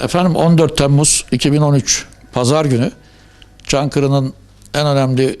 Efendim 14 Temmuz 2013 Pazar günü Çankırı'nın en önemli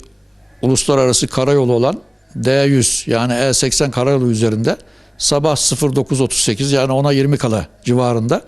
uluslararası karayolu olan D100 yani E80 karayolu üzerinde sabah 09.38 yani ona 20 kala civarında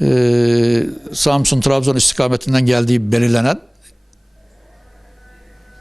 eee, Samsun Trabzon istikametinden geldiği belirlenen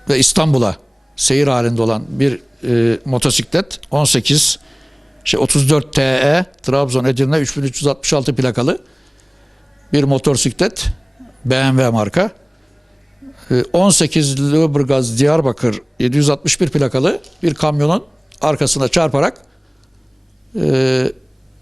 ve İstanbul'a seyir halinde olan bir e, motosiklet 18 şey 34 TE Trabzon Edirne 3366 plakalı bir motosiklet BMW marka. E, 18 Lüleburgaz Diyarbakır 761 plakalı bir kamyonun arkasına çarparak e,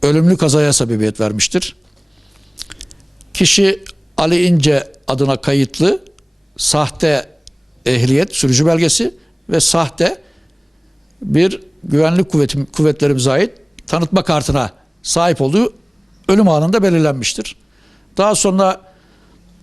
ölümlü kazaya sebebiyet vermiştir. Kişi Ali İnce adına kayıtlı sahte ehliyet sürücü belgesi ve sahte bir güvenlik kuvvetim, kuvvetlerimize ait tanıtma kartına sahip olduğu ölüm anında belirlenmiştir. Daha sonra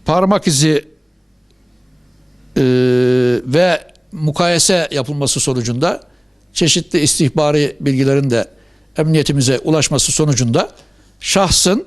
parmak izi e, ve mukayese yapılması sonucunda çeşitli istihbari bilgilerin de emniyetimize ulaşması sonucunda şahsın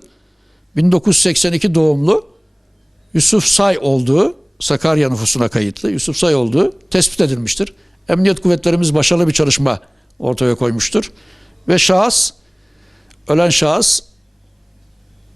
1982 doğumlu Yusuf Say olduğu Sakarya nüfusuna kayıtlı Yusuf Say olduğu tespit edilmiştir. Emniyet kuvvetlerimiz başarılı bir çalışma ortaya koymuştur. Ve şahıs, ölen şahıs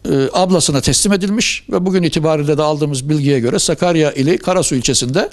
e, ablasına teslim edilmiş ve bugün itibariyle de aldığımız bilgiye göre Sakarya ili Karasu ilçesinde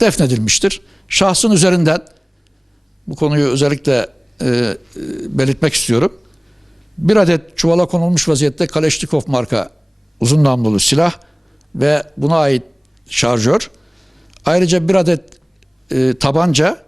defnedilmiştir. Şahsın üzerinden bu konuyu özellikle e, e, belirtmek istiyorum. Bir adet çuvala konulmuş vaziyette Kaleşnikov marka uzun namlulu silah ve buna ait şarjör. Ayrıca bir adet e, tabanca,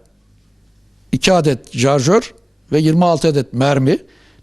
iki adet şarjör ve 26 adet mermi,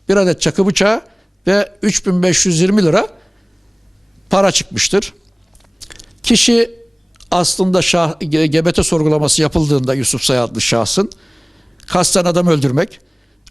bir adet çakı bıçağı ve 3520 lira para çıkmıştır. Kişi aslında şah, GBT sorgulaması yapıldığında Yusuf Say adlı şahsın kasten adam öldürmek,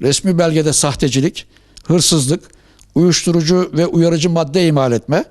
resmi belgede sahtecilik, hırsızlık, uyuşturucu ve uyarıcı madde imal etme,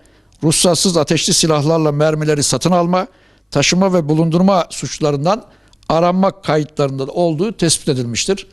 ruhsatsız ateşli silahlarla mermileri satın alma, taşıma ve bulundurma suçlarından aranma kayıtlarında olduğu tespit edilmiştir.